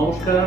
নমস্কার।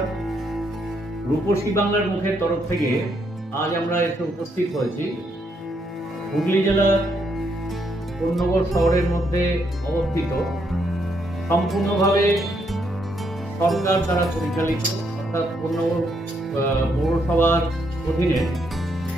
রূপসী বাংলার মুখের তরফ থেকে আজ আমরা এসে উপস্থিত হয়েছি। হুগলি জেলার কন্যগর শহরের মধ্যে অবস্থিত। সম্পূর্ণভাবে সরকার দ্বারা পরিচালিত অর্থাৎ আহ, পৌরসভার অধীনে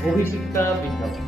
অভিষিক্তা বিদ্যালয়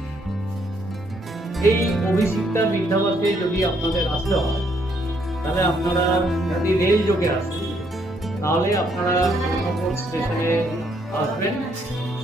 এই অভিষিক্তা বিদ্যালয়তে যদি আপনাদের আসতে হয় তাহলে আপনারা যদি রেল যোগে আসেন তাহলে আপনারা কর্ণপুর স্টেশনে আসবেন,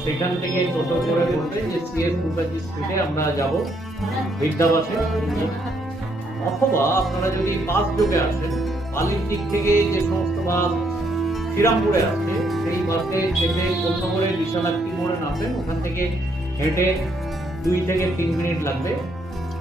সেখান থেকে টোটো করে বলবে যে সিএস মুখার্জি স্ট্রিটে আমরা যাব, বৃদ্ধাবাসে। অথবা আপনারা যদি বাস যোগে আসেন, বালির দিক থেকে যে সমস্ত বাস শ্রীরামপুরে আসবে সেই বাসে চেপে কন্যগরে বিশালাক্ষী মোড়ে নামবেন। ওখান থেকে হেঁটে দুই থেকে তিন মিনিট লাগবে।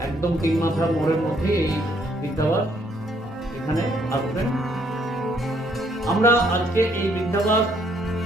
একদম তিন মাথার মোড়ের মধ্যে এই বিদ্যাবাস এখানে আসবেন। আমরা আজকে এই বৃদ্ধাবাস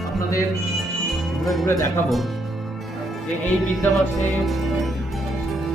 আপনাদের ঘুরে ঘুরে দেখাবো। যে এই বৃদ্ধাবাসে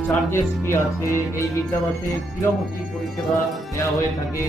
চার্জেস কি আছে, এই বৃদ্ধাবাসে কীরকম কি পরিষেবা দেওয়া হয়ে থাকে,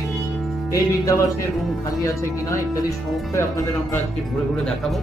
এই বিদ্যাবাসে রুম খালি আছে কিনা ইত্যাদি সমস্তই আপনাদের আমরা আজকে ঘুরে ঘুরে দেখাবো।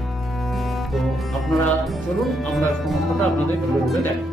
তো আপনারা চলুন, আমরা সমস্তটা আপনাদের ঘুরে ঘুরে দেখাবো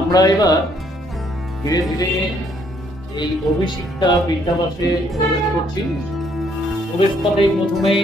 আমরা এবার ধীরে ধীরে এই অভিষিক্তা বৃদ্ধাবাসে প্রবেশ করছি। প্রবেশ পথে প্রথমেই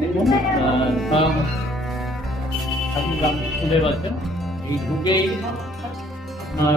দেখুন রামকৃষ্ণদেব আছেন এই ঢুকেই আপনার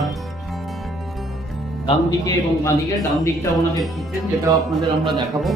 ডান দিকে এবং বাঁ দিকে ডান দিকটা ওনাদের কিচেন যেটা আপনাদের আমরা দেখাবো।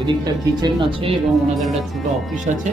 এদিকটা কিচেন আছে এবং ওনাদের একটা ছোট অফিস আছে।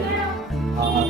আর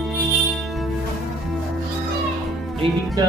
এই দিকটা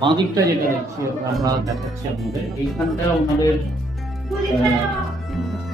বাঁ দিকটা যেটা দেখছি আমরা দেখাচ্ছি আপনাদের, এইখানটা ওনাদের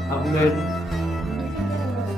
ঠাকুরের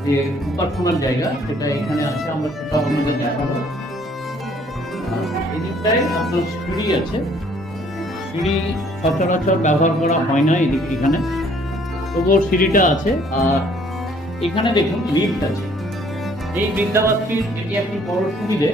যে উপাসনার জায়গা, সেটা এখানে আছে, আমরা সেটা দেখাবো। আপনার সিঁড়ি আছে। সিঁড়ি সচরাচর ব্যবহার করা হয় না এদিকে এখানে। তবুও সিঁড়িটা আছে, আর এখানে দেখুন লিফট আছে। এই বিদ্যাবাসীর এটি একটি বড় সুবিধে।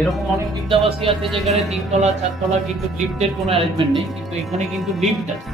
এরকম অনেক বিদ্যাবাসী আছে যেখানে তিনতলা, চারতলা কিন্তু লিফটের কোনো অ্যারেঞ্জমেন্ট নেই, কিন্তু এখানে কিন্তু লিফট আছে।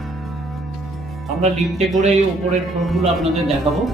আমরা লিফটে করে এই উপরের ফ্লোরগুলো আপনাদের দেখাবো।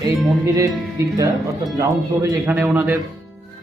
এই মন্দিরের দিকটা, অর্থাৎ গ্রাউন্ড ফ্লোরে যেখানে ওনাদের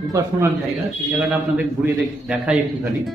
উপাসনার জায়গা, সেই জায়গাটা আপনাদের ঘুরিয়ে দেখ- দেখাই একটুখানি।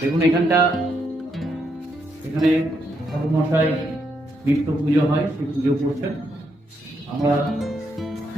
দেখুন এখানটা, এখানে ঠাকুরমশাই নিত্য পুজো হয়, সেই পুজো করছেন। আমরা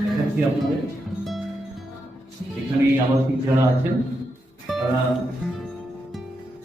দেখাচ্ছি আপনাদের। এখানে আবাসিক যারা আছেন, তারা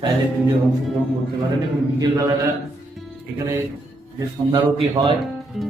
চাইলে পুজোর অংশগ্রহণ করতে পারেন এবং বিকেলবেলাটা এখানে যে সন্ধ্যারতি হয়,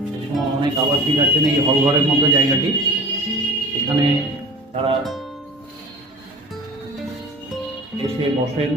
সে সময় অনেক আবাসিক আছেন এই হলঘরের মতো জায়গাটি। এখানে তারা এসে বসেন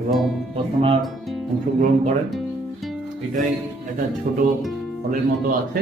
এবং প্রার্থনার অংশগ্রহণ করেন। এটাই একটা ছোট হলের মতো আছে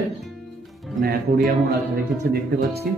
মানে অ্যাকোরিয়ামও রাখা রেখেছে, দেখতে পাচ্ছি।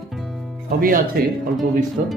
সবই আছে, অল্প বিস্তর।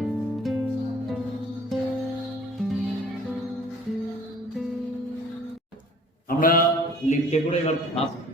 করে এবার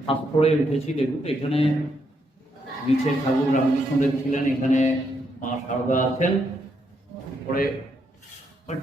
ফার্স্ট ফ্লোরে উঠেছি, দেখুন, এখানে নিচে ঠাকুর রামকৃষ্ণদেব ছিলেন, এখানে মা সারদা আছেন। পরে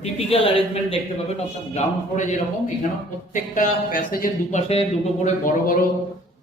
টিপিক্যাল অ্যারেঞ্জমেন্ট দেখতে পাবেন, অর্থাৎ গ্রাউন্ড ফ্লোরে যেরকম, এখানে প্রত্যেকটা প্যাসেজের দুপাশে দুটো করে বড় বড়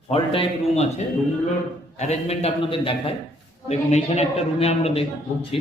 হল টাইপ রুম আছে। রুমগুলোর অ্যারেঞ্জমেন্ট আপনাদের দেখায়। দেখুন, এইখানে একটা রুমে আমরা দেখ, ঢুকছি।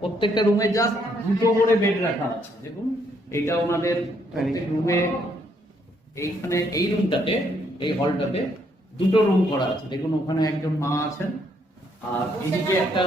প্রত্যেকটা রুমে জাস্ট দুটো করে বেড রাখা আছে। দেখুন, এটা ওনাদের রুমে এইখানে এই রুমটাতে এই হলটাতে দুটো রুম করা আছে। দেখুন ওখানে একজন মা আছেন আর এদিকে একটা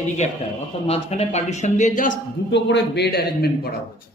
এদিকে একটা অর্থাৎ মাঝখানে পার্টিশন দিয়ে জাস্ট দুটো করে বেড অ্যারেঞ্জমেন্ট করা হচ্ছে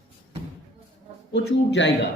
প্রচুর জায়গা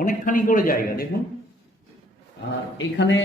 অনেকখানি করে জায়গা দেখুন। আর এইখানে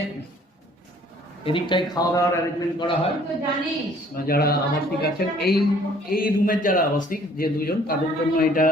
এদিকটায় খাওয়া দাওয়ার অ্যারেঞ্জমেন্ট করা হয়। যারা আবাসিক আছেন এই এই রুমের যারা আবাসিক যে দুজন তাদের জন্য এটা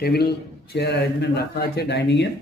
টেবিল চেয়ার অ্যারেঞ্জমেন্ট রাখা আছে ডাইনিং এর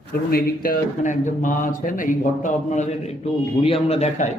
ধরুন এই দিকটা ওখানে একজন মা আছেন, এই ঘরটা আপনাদের একটু ঘুরিয়ে আমরা দেখাই।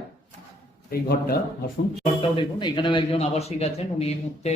এই ঘরটা, আসুন। ঘরটাও দেখুন, এখানেও একজন আবাসিক আছেন, উনি এই মুহূর্তে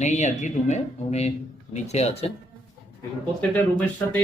নেই আর কি রুমে উনি নিচে আছেন। দেখুন, প্রত্যেকটা রুমের সাথে,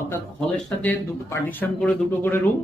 অর্থাৎ হলের সাথে দুটো পার্টিশন করে দুটো করে রুম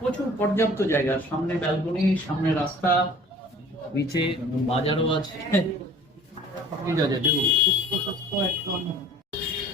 প্রচুর পর্যাপ্ত জায়গা, সামনে ব্যালকনি সামনে রাস্তা, নিচে বাজারও আছে। ঠিক আছে দেখুন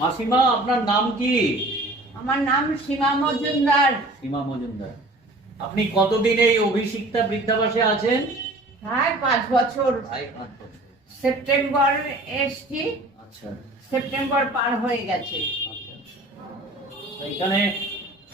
মাসিমা আপনার নাম কি? আমার নাম সীমা মজুমদার। সীমা মজুমদার। আপনি কতদিন এই অভিষিক্তা বৃদ্ধাবাসে আছেন? প্রায় পাঁচ বছর। সেপ্টেম্বর এসছি। আচ্ছা। সেপ্টেম্বর পার হয়ে গেছে। আচ্ছা, আচ্ছা। এখানে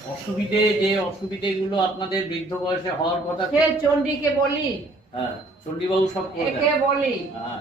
অসুবিধে যে অসুবিধেগুলো আপনাদের বৃদ্ধ বয়সে হওয়ার কথা সে চণ্ডীকে বলি। হ্যাঁ চণ্ডীবাবু সব একে বলি। হ্যাঁ।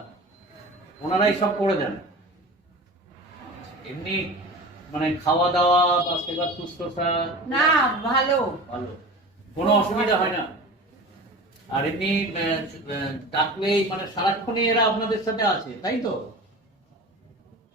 ওনারাই সব করে দেন। এমনি মানে খাওয়া দাওয়া বা সেবা শুশ্রূষা না ভালো। ভালো। কোনো অসুবিধা হয় না। আর এমনি ডাকলেই মানে সারাক্ষণই এরা আপনাদের সাথে আছে তাই তো?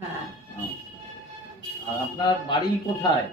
হ্যাঁ। আর আপনার বাড়ি কোথায়?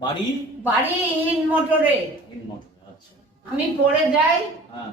বাড়ি? বাড়ি ইন মোটরে। হিন্দমঠে, আচ্ছা। আমি পড়ে যাই। হ্যাঁ।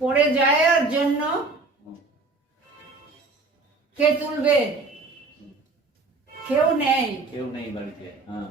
পড়ে যাওয়ার জন্য কে তুলবে? কেউ নেই। কেউ নেই বাড়িতে হ্যাঁ।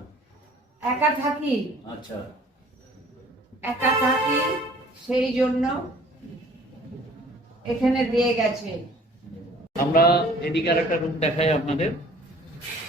একা থাকি? আচ্ছা। একা থাকি সেই জন্য এখানে দিয়ে গেছে। আমরা এদিকে আর একটা রুম দেখাই আপনাদের।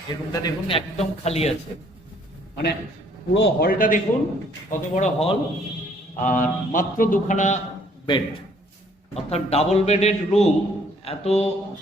এই রুমটা দেখুন একদম খালি আছে। মানে পুরো হলটা দেখুন কত বড় হল আর মাত্র দুখানা বেড অর্থাৎ ডাবল বেডের রুম এত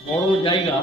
বড় জায়গা,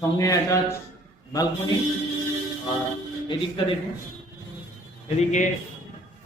সঙ্গে অ্যাটাচ ব্যালকনি আর এদিকটা দেখুন। এদিকে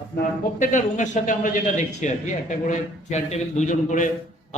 আপনার প্রত্যেকটা রুমের সাথে আমরা যেটা দেখছি আর কি, একটা করে চেয়ার টেবিল দুজন করে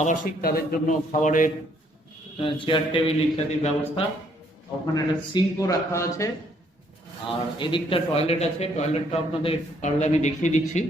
আবাসিক, তাদের জন্য খাবারের চেয়ার টেবিল ইত্যাদির ব্যবস্থা। ওখানে একটা সিঙ্কও রাখা আছে, আর এদিকটা টয়লেট আছে। টয়লেটটা আপনাদের পারলে আমি দেখিয়ে দিচ্ছি।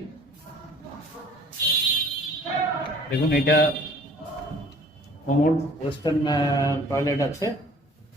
দেখুন, এটা কমোড ওয়েস্টার্ন টয়লেট আছে।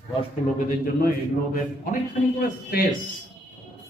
বয়স্ক লোকেদের জন্য এগুলো অনেকখানি করে স্পেস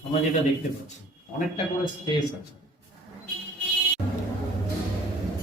আমরা যেটা দেখতে পাচ্ছি, অনেকটা করে স্পেস আছে।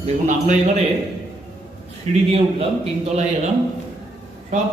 দেখুন, আমরা এবারে সিঁড়ি দিয়ে উঠলাম, তিনতলায় এলাম। সব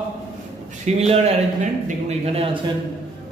সিমিলার অ্যারেঞ্জমেন্ট দেখুন, এখানে আছেন,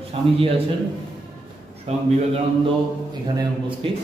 স্বামীজি আছেন স্বামী বিবেকানন্দ এখানে উপস্থিত।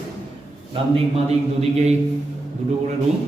ডান দিক দুদিকেই দুটো করে রুম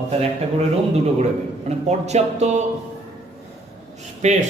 অর্থাৎ একটা করে রুম দুটো করে বেড মানে পর্যাপ্ত স্পেস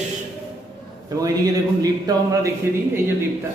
এবং এইদিকে দেখুন লিফটটাও আমরা দেখিয়ে দিই। এই যে লিফটটা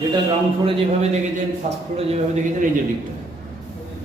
যেটা গ্রাউন্ড ফ্লোরে যেভাবে দেখেছেন ফার্স্ট ফ্লোরে যেভাবে দেখেছেন, এই যে লিফটটা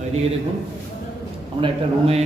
এইদিকে দেখুন, আমরা একটা রুমে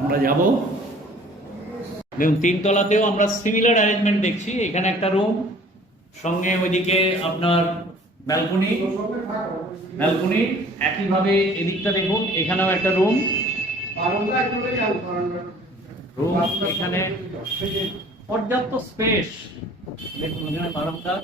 আমরা যাব। দেখুন, তিনতলাতেও আমরা সিমিলার অ্যারেঞ্জমেন্ট দেখছি। এখানে একটা রুম সঙ্গে ওইদিকে আপনার ব্যালকনি ব্যালকনি একইভাবে এদিকটা দেখুন, এখানেও একটা রুম রুম এখানে পর্যাপ্ত স্পেস দেখুন, এখানে বারান্দা।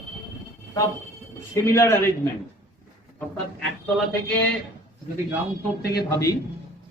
সব সিমিলার অ্যারেঞ্জমেন্ট অর্থাৎ একতলা থেকে, যদি গ্রাউন্ড ফ্লোর থেকে ভাবি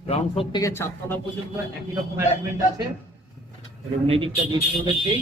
গ্রাউন্ড ফ্লোর থেকে চারতলা পর্যন্ত একই রকম অ্যারেঞ্জমেন্ট আছে। এবং এদিকটা দিয়ে দেখছি,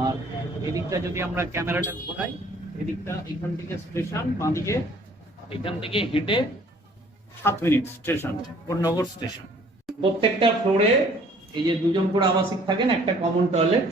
আর এদিকটা যদি আমরা ক্যামেরাটা ঘোরাই এদিকটা এখান থেকে স্টেশন, বাঁদিকে এখান থেকে হেঁটে সাত মিনিট স্টেশন কোন্নগর স্টেশন। প্রত্যেকটা ফ্লোরে এই যে দুজন করে আবাসিক থাকেন, একটা কমন টয়লেট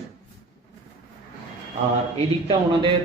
আর এই দিকটা ওনাদের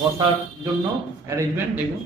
বসার জন্য অ্যারেঞ্জমেন্ট দেখুন।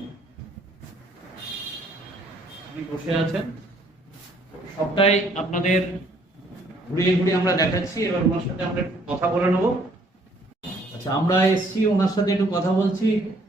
বসে আছেন। সবটাই আপনাদের ঘুরিয়ে ঘুরিয়ে আমরা দেখাচ্ছি। এবার ওনার সাথে আমরা কথা বলে নেব। আচ্ছা আমরা এসছি ওনার সাথে একটু কথা বলছি।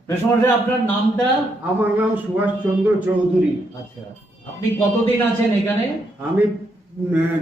মেসমশাই আপনার নামটা? আমার নাম সুভাষ চন্দ্র চৌধুরী। আচ্ছা আপনি কতদিন আছেন এখানে? আমি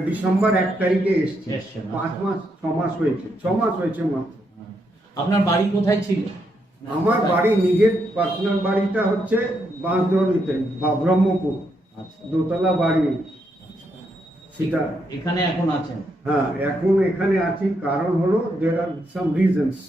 ডিসেম্বর এক তারিখে এসেছি। এসছেন, পাঁচ আচ্ছা। মাস ছ মাস হয়েছে ছ মাস হয়েছে মাত্র। আপনার বাড়ি কোথায় ছিল? আমার বাড়ি নিজের পার্সোনাল বাড়িটা হচ্ছে বাঁশদড়িতে বা ব্রহ্মপুর। আচ্ছা। দোতলা বাড়ি। সেটা এখানে এখন আছেন? হ্যাঁ এখন এখানে আছি কারণ হলো দের আর সাম রিজনস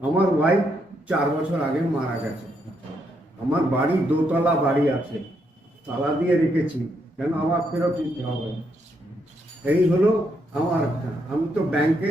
আমার ওয়াইফ চার বছর আগে মারা গেছে। আমার বাড়ি দোতলা বাড়ি আছে। তালা দিয়ে রেখেছি। কেন আমার ফেরত দিতে হবে? এই হলো আমার আমি তো ব্যাংকে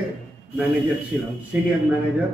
ম্যানেজার ছিলাম সিনিয়র ম্যানেজার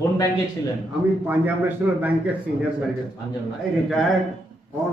কোন ব্যাংকে ছিলেন? আমি পাঞ্জাব ন্যাশনাল ব্যাংকের senior manager. I retired on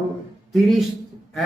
তিরিশ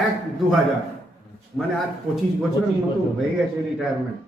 এক দু হাজার মানে আর পঁচিশ বছরের মতো হয়ে গেছে রিটায়ারমেন্ট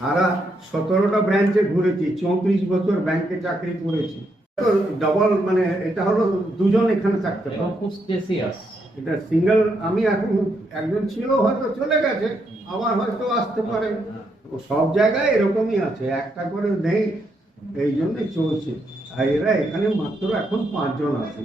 সারা সতেরোটা ব্রাঞ্চে ঘুরেছি চৌত্রিশ বছর ব্যাংকে চাকরি করেছি। তো ডবল মানে এটা হলো দুজন এখানে থাকতে পারে। খুব স্পেসিয়াস এটা সিঙ্গেল আমি এখন একজন ছিল হয়তো চলে গেছে আবার হয়তো আসতে পারে। সব জায়গায় এরকমই আছে একটা করে নেই এই জন্যই চলছে। আর এরা এখানে মাত্র এখন পাঁচজন আছে।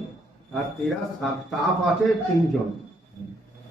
আর এরা স্টাফ আছে তিনজন।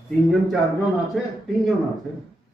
তিনজন চারজন আছে তিনজন আছে।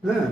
হ্যাঁ?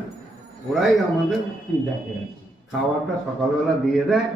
ওরাই আমাদের দেখে আর কি। খাবারটা সকালবেলা দিয়ে দেয়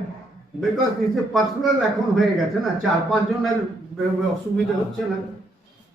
বিকজ নিচে পার্সোনাল এখন হয়ে গেছে না চার পাঁচজনের বে- বে- অসুবিধা হচ্ছে না।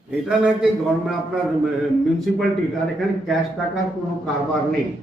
এটা নাকি গভর্নমেন্ট আপনার মিউনিসিপ্যালিটির আর এখানে ক্যাশ টাকার কোনো কারবার নেই।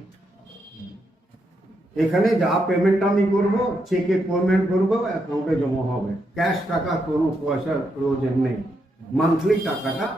এখানে যা পেমেন্ট আমি করব চেকে পেমেন্ট করব অ্যাকাউন্টে জমা হবে। ক্যাশ টাকা কোনো পয়সার প্রয়োজন নেই। মান্থলি টাকাটা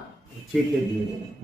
চেকে দিয়ে দেবে।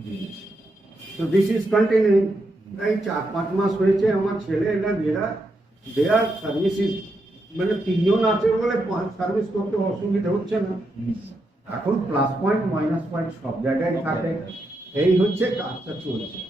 তো দিস ইজ কন্টিনিউইং এই চার পাঁচ মাস হয়েছে আমার ছেলে এরা এরা দেয়ার সার্ভিস ইজ মানে তিনজন আছে বলে সার্ভিস করতে অসুবিধা হচ্ছে না। এখন প্লাস পয়েন্ট মাইনাস পয়েন্ট সব জায়গায় থাকে। এই হচ্ছে কাজটা চলছে।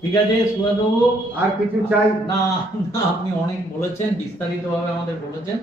ঠিক আছে সুভাষবাবু আর কিছু চাই? না না আপনি অনেক বলেছেন বিস্তারিতভাবে আমাদের বলেছেন।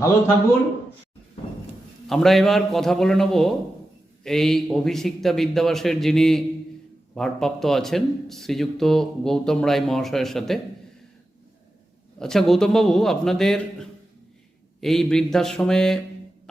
ভালো থাকুন। আমরা এবার কথা বলে নেব এই অভিষিক্তা বিদ্যাবাসের যিনি ভারপ্রাপ্ত আছেন শ্রীযুক্ত গৌতম রায় মহাশয়ের সাথে। আচ্ছা গৌতমবাবু, আপনাদের এই বৃদ্ধাশ্রমে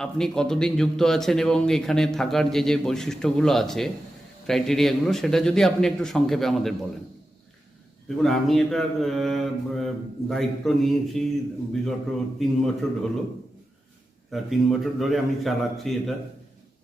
আপনি কতদিন যুক্ত আছেন এবং এখানে থাকার যে যে বৈশিষ্ট্যগুলো আছে, ক্রাইটেরিয়াগুলো, সেটা যদি আপনি একটু সংক্ষেপে আমাদের বলেন। দেখুন, আমি এটার দায়িত্ব নিয়েছি বিগত তিন বছর হলো। তিন বছর ধরে আমি চালাচ্ছি এটা।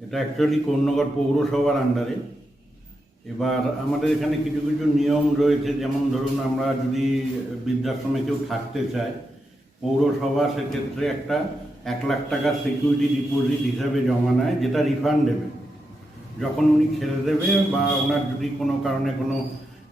এটা অ্যাকচুয়ালি কন্যগর পৌরসভার আন্ডারে এবার আমাদের এখানে কিছু কিছু নিয়ম রয়েছে, যেমন ধরুন আমরা যদি বৃদ্ধাশ্রমে কেউ থাকতে চায়, পৌরসভা সেক্ষেত্রে একটা এক লাখ টাকা সিকিউরিটি ডিপোজিট হিসাবে জমা নেয়, যেটা রিফান্ড দেবে। যখন উনি ছেড়ে দেবে বা ওনার যদি কোনো কারণে কোনো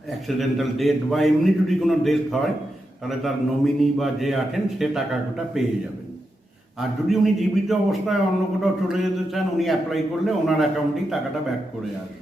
অ্যাক্সিডেন্টাল ডেথ বা এমনি যদি কোনো ডেথ হয়, তাহলে তার নমিনি বা যে আছেন, সে টাকাটা পেয়ে যাবেন। আর যদি উনি জীবিত অবস্থায় অন্য কোথাও চলে যেতে চান, উনি অ্যাপ্লাই করলে ওনার অ্যাকাউন্টেই টাকাটা ব্যাক করে আসবে।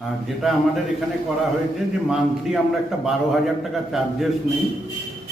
আর যেটা আমাদের এখানে করা হয়েছে যে মান্থলি আমরা একটা বারো হাজার টাকা চার্জেস নিই।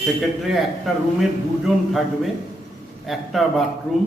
সেক্ষেত্রে একটা রুমে দুজন থাকবে, একটা বাথরুম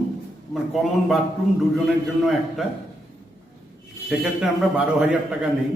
মানে কমন বাথরুম দুজনের জন্য একটা। সেক্ষেত্রে আমরা বারো হাজার টাকা নেই।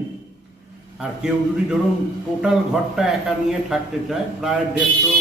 আর কেউ যদি ধরুন টোটাল ঘরটা একা নিয়ে থাকতে চায়, প্রায় দেড়শো,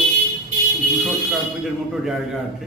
দুশো স্কোয়ার ফিটের মতো জায়গা আছে।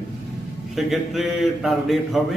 সেক্ষেত্রে তার রেট হবে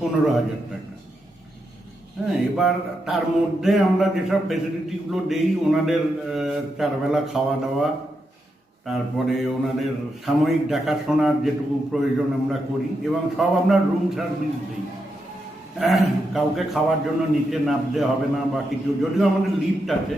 পনেরো হাজার টাকা। হ্যাঁ এবার তার মধ্যে আমরা যেসব ফেসিলিটিগুলো দেই, ওনাদের চারবেলা খাওয়া দাওয়া তারপরে ওনাদের সাময়িক দেখাশোনার যেটুকু প্রয়োজন আমরা করি, এবং সব আমরা রুম সার্ভিস দিই। কাউকে খাওয়ার জন্য নিচে নামতে হবে না বা কিছু, যদিও আমাদের লিফট আছে,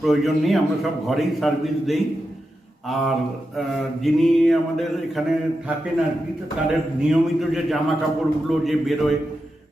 প্রয়োজন নেই, আমরা সব ঘরেই সার্ভিস দেই। আর যিনি আমাদের এখানে থাকেন আর কি, তাদের নিয়মিত যে জামা কাপড়গুলো যে বেরোয়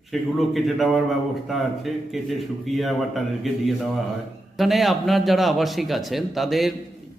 সেগুলো কেটে দেওয়ার ব্যবস্থা আছে কেটে শুকিয়ে আবার তাদেরকে দিয়ে দেওয়া হয়। এখানে আপনার যারা আবাসিক আছেন তাদের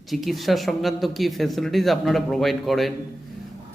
চিকিৎসা সংক্রান্ত কি ফেসিলিটিস আপনারা প্রোভাইড করেন?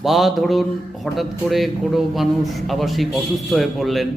বা ধরুন হঠাৎ করে কোনো মানুষ আবাসিক অসুস্থ হয়ে পড়লেন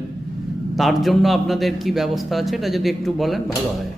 তার জন্য আপনাদের কি ব্যবস্থা আছে? এটা যদি একটু বলেন ভালো হয়।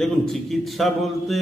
দেখুন চিকিৎসা বলতে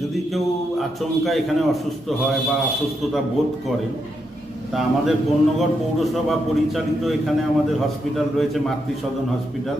যদি কেউ আচমকা এখানে অসুস্থ হয় বা অসুস্থতা বোধ করে তা আমাদের পণ্যগড় পৌরসভা পরিচালিত এখানে আমাদের হসপিটাল রয়েছে, মাতৃসদন হসপিটাল।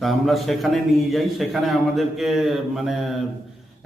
তা আমরা সেখানে নিয়ে যাই। সেখানে আমাদেরকে মানে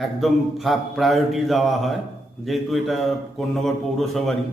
একদম প্রায়োরিটি দেওয়া হয়। যেহেতু এটা কন্যগড় পৌরসভারই।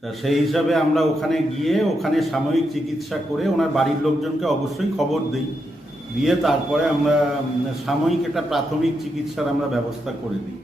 তা সেই হিসাবে আমরা ওখানে গিয়ে ওখানে সাময়িক চিকিৎসা করে ওনার বাড়ির লোকজনকে অবশ্যই খবর দিই। দিয়ে তারপরে আমরা সাময়িক একটা প্রাথমিক চিকিৎসার আমরা ব্যবস্থা করে দিই।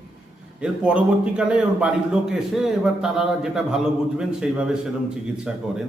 এর পরবর্তীকালে ওর বাড়ির লোক এসে এবার তারা যেটা ভালো বুঝবেন সেইভাবে সেরম চিকিৎসা করেন।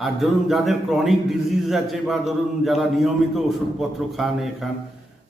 আর ধরুন যাদের ক্রনিক ডিজিজ আছে বা ধরুন যারা নিয়মিত ওষুধপত্র খান, এ খান,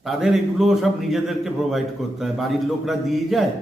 তাদের এগুলো সব নিজেদেরকে প্রোভাইড করতে হয়। বাড়ির লোকরা দিয়ে যায়।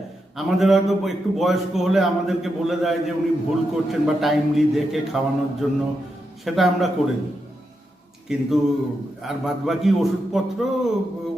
আমাদের হয়তো একটু বয়স্ক হলে আমাদেরকে বলে দেয় যে উনি ভুল করছেন বা টাইমলি দেখে খাওয়ানোর জন্য, সেটা আমরা করে দিই কিন্তু আর বাদবাকি ওষুধপত্র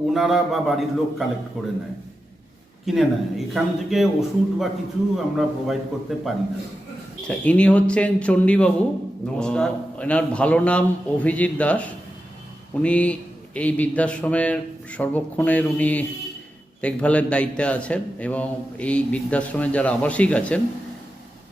ওনারা বা বাড়ির লোক কালেক্ট করে নেয়। কিনে নেয়। এখান থেকে ওষুধ বা কিছু আমরা প্রোভাইড করতে পারি না। আচ্ছা ইনি হচ্ছেন চণ্ডীবাবু। নমস্কার। এনার ভালো নাম অভিজিৎ দাস। উনি এই বৃদ্ধাশ্রমের সর্বক্ষণের উনি দেখভালের দায়িত্বে আছেন এবং এই বৃদ্ধাশ্রমের যারা আবাসিক আছেন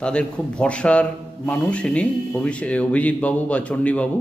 তাদের খুব ভরসার মানুষ ইনি অভিজিৎ বাবু বা চণ্ডীবাবু।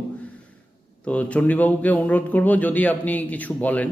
তো চণ্ডীবাবুকে অনুরোধ করব যদি আপনি কিছু বলেন।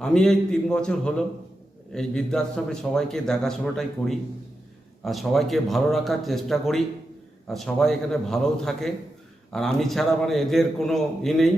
আমি এই তিন বছর হলো এই বৃদ্ধাশ্রমে সবাইকে দেখাশোনাটাই করি, আর সবাইকে ভালো রাখার চেষ্টা করি, আর সবাই এখানে ভালোও থাকে, আর আমি ছাড়া মানে এদের কোনো ই নেই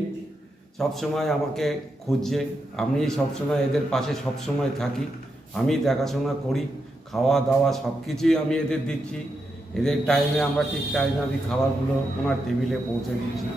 সবসময় আমাকে খুঁজছে, আমি সবসময় এদের পাশে সবসময় থাকি, আমি দেখাশোনা করি, খাওয়া দাওয়া সব কিছুই আমি এদের দিচ্ছি, এদের টাইমে আমরা ঠিক টাইমে আমি খাবারগুলো ওনার টেবিলে পৌঁছে দিচ্ছি,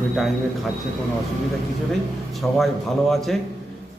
ওই টাইমে খাচ্ছে, কোনো অসুবিধা কিছু নেই, সবাই ভালো আছে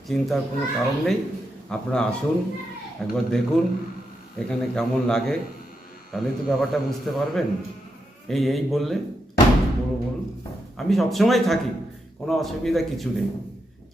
চিন্তার কোনো কারণ নেই। আপনারা আসুন, একবার দেখুন এখানে কেমন লাগে। তাহলে তো ব্যাপারটা বুঝতে পারবেন। এই এই বললে বলুন বলুন। আমি সবসময় থাকি, কোনো অসুবিধা কিছু নেই।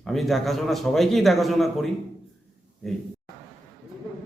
আমি দেখাশোনা, সবাইকেই দেখাশোনা করি। এই।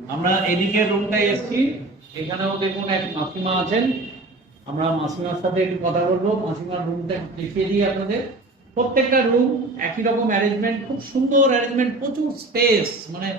আমরা এদিকে রুমটায় এসেছি। এখানেও দেখুন এক মাসিমা আছেন। আমরা মাসিমার সাথে একটু কথা বলব। মাসিমার রুমটা দেখিয়ে দিই আপনাদের। প্রত্যেকটা রুম একই রকম অ্যারেঞ্জমেন্ট খুব সুন্দর অ্যারেঞ্জমেন্ট প্রচুর স্পেস মানে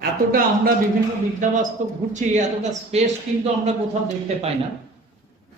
এতটা আমরা বিভিন্ন বৃদ্ধাবাস তো ঘুরছি, এতটা স্পেস কিন্তু আমরা কোথাও দেখতে পাই না।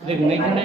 দেখুন, এখানে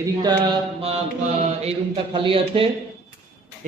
এদিকটা এই রুমটা খালি আছে,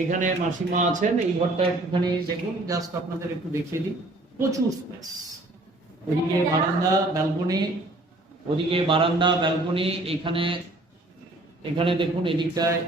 এখানে মাসিমা আছেন, এই ঘরটা একটুখানি দেখুন জাস্ট আপনাদের একটু দেখিয়ে দিই। প্রচুর স্পেস ওদিকে বারান্দা ব্যালকনি ওদিকে বারান্দা ব্যালকনি এখানে এখানে দেখুন, এদিকটায়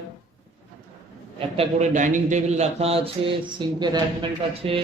একটা করে ডাইনিং টেবিল রাখা আছে সিঙ্কের অ্যারেঞ্জমেন্ট আছে,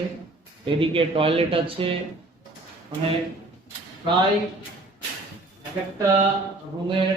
এদিকে টয়লেট আছে। মানে প্রায় এক একটা রুমের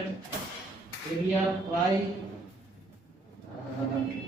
এরিয়া প্রায়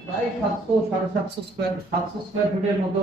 প্রায় সাতশো, সাড়ে সাতশো স্কোয়ার সাতশো স্কোয়ার ফিটের মতো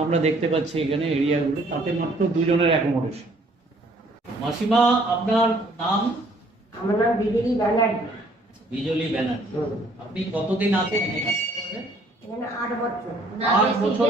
আমরা দেখতে পাচ্ছি এখানে এরিয়াগুলো তাতে মাত্র দুজনের অ্যাকোমোডেশন মাসিমা, আপনার নাম? আমার নাম বিজলি ব্যানার্জি। বিজলি ব্যানার্জি। আপনি কতদিন আছেন? আট বছর। আট বছর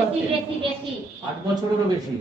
আট বছরেরও বেশি।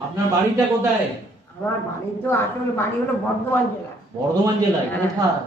আপনার বাড়িটা কোথায়? আমার বাড়ি তো আসল বাড়ি হলো বর্ধমান জেলা। বর্ধমান জেলায় কোথায়?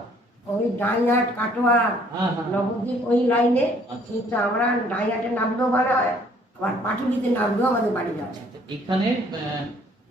ওই ডাইহাট কাটোয়া হ্যাঁ, হ্যাঁ। নবদ্বীপ ওই লাইনে আচ্ছা। কিন্তু আমরা ডাইহাটে নামলেও ভালো হয় আবার পাটুলিতে নামলেও আমাদের বাড়ি আছে এখানে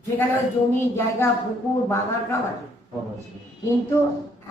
সেখানে জমি জায়গা পুকুর বাগান সব আছে। কিন্তু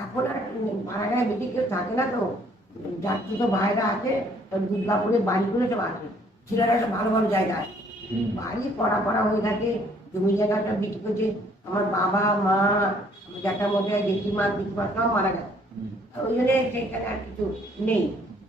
এখন আর মারা গায়ে বেশি কেউ থাকে না তো। যাত্রী তো ভাইরা আছে ওই দুর্গাপুরে বাড়িগুলো সব আছে। ছেলেরা একটা ভালো ভালো জায়গা বাড়ি পড়া পড়া হয়ে থাকে জমি জায়গাটা বিক্রি করছে। আমার বাবা মা জ্যাঠা মশাই জেঠিমা পিসিমা সব মারা গেছে। ওই জন্য সেখানে আর কিছু নেই।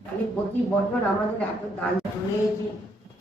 তাহলে প্রতি বছর আমাদের এত দান চলে এসেছি।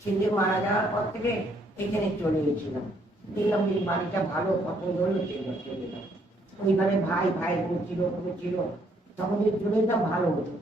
ছেলে মারা যাওয়ার পর থেকে এখানে চলে গেছিলাম দেখলাম যে বাড়িটা ভালো পছন্দ হলো সেই চলে গেলাম ওইখানে ভাই ভাই ছিল ছিল তখন চলে যেতাম ভালো হতো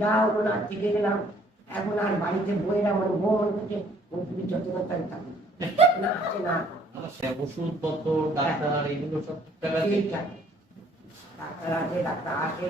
যা হলো না থেকে গেলাম এখন আর বাড়িতে বইয়েরা আমার বউ মনে করছে ও তুমি থাকবে না আছে না। ওষুধপত্র ডাক্তার এগুলো সব ঠিকঠাক ডাক্তার আছে ডাক্তার আছে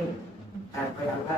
তারপরে আমরা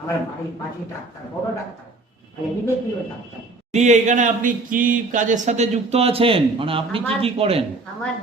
আমার বাড়ির পাশে ডাক্তার বড় ডাক্তার। মানে বিদেশীয় ডাক্তার। এখানে আপনি কি কাজের সাথে যুক্ত আছেন? মানে আপনি কি কি করেন? আমার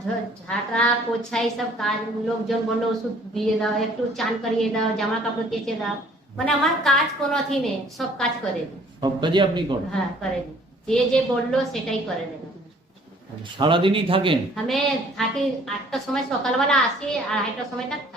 ঝাঁটা পোছা কাজ লোকজন বলল ওষুধ দিয়ে দাও একটু চান করিয়ে দাও জামা কাপড় কেচে দাও। মানে আমার কাজ কোনো অথি নেই সব কাজ করে দিই। সব কাজই আপনি করেন? হ্যাঁ করে দিই। যে যে বলল সেটাই করে দেবো। সারাদিনই থাকেন? আমি থাকি আটটার সময় সকালবেলা আসি আর আড়াইটার সময় থাকি।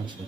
আচ্ছা।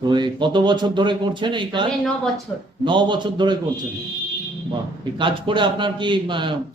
তো এই কত বছর ধরে করছেন এই কাজ? আমি ন বছর। ন বছর ধরে করছেন। এই কাজ করে আপনার কি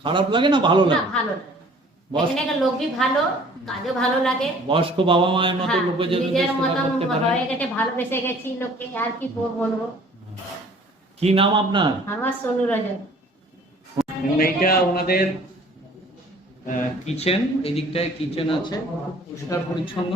খারাপ লাগে না ভালো লাগে? ভালো লাগে। এখানে ভালো কাজও ভালো লাগে। বয়স্ক বাবা মায়ের মতো হ্যাঁ, লোকে নিজের মতন হয়ে গেছে ভালোবেসে গেছি লোককে আর কি বলব কি নাম আপনার? আমার সোনু রজন। এইটা ওনাদের কিচেন এদিকটায় কিচেন আছে পরিষ্কার পরিচ্ছন্ন।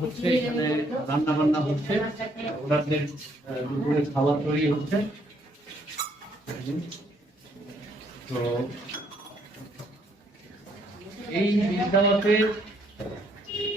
হচ্ছে এখানে রান্না বান্না হচ্ছে। ওনাদের দুপুরে খাবার তৈরি হচ্ছে। তো এই বিদ্যালয়তে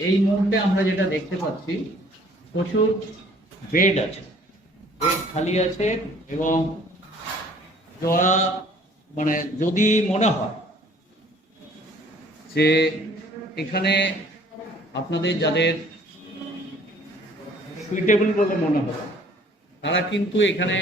এই মুহূর্তে আমরা যেটা দেখতে পাচ্ছি, প্রচুর বেড আছে। বেড খালি আছে এবং যারা মানে যদি মনে হয় যে এখানে আপনাদের যাদের সুইটেবল বলে মনে হয়, তারা কিন্তু এখানে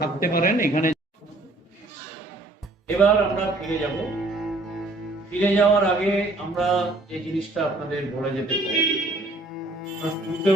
থাকতে পারেন, এখানে এবার আমরা ফিরে যাব। ফিরে যাওয়ার আগে আমরা যে জিনিসটা আপনাদের বলে যেতে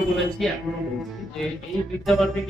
বলেছি এখনও বলছি যে এই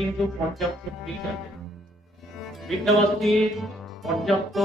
কিন্তু পর্যাপ্ত ফিট আছে। পর্যাপ্ত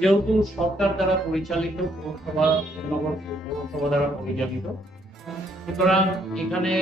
যেহেতু সরকার দ্বারা পরিচালিত পৌরসভা পৌরসভা দ্বারা পরিচালিত। সুতরাং এখানে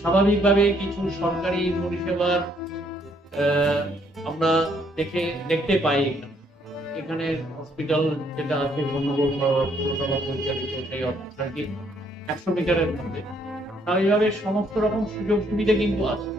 স্বাভাবিকভাবে কিছু সরকারি পরিষেবার আমরা দেখে, দেখতে পাই এখানে। হসপিটাল যেটা আছে বন্যগর পৌরসভা পরিচালিত, সেই হসপিটালটি একশো মিটারের মধ্যে। স্বাভাবিকভাবে সমস্ত রকম সুযোগ সুবিধা কিন্তু আছে।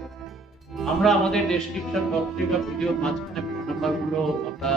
আমরা আমাদের ডেসক্রিপশন বক্সে বা ভিডিওর মাঝখানে ফোন নাম্বারগুলো আমরা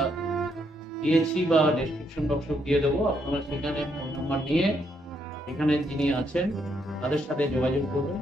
দিয়েছি বা ডেসক্রিপশন বক্সে দিয়ে দেবো। আপনারা সেখানে ফোন নাম্বার নিয়ে এখানে যিনি আছেন, তাদের সাথে যোগাযোগ করবেন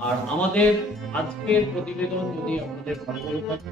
আর আমাদের আজকের প্রতিবেদন যদি আপনাদের ভালো লাগে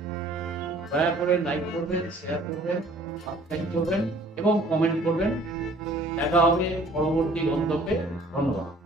দয়া করে লাইক করবেন শেয়ার করবেন সাবস্ক্রাইব করবেন এবং কমেন্ট করবেন। দেখা হবে পরবর্তী গন্তব্যে। ধন্যবাদ।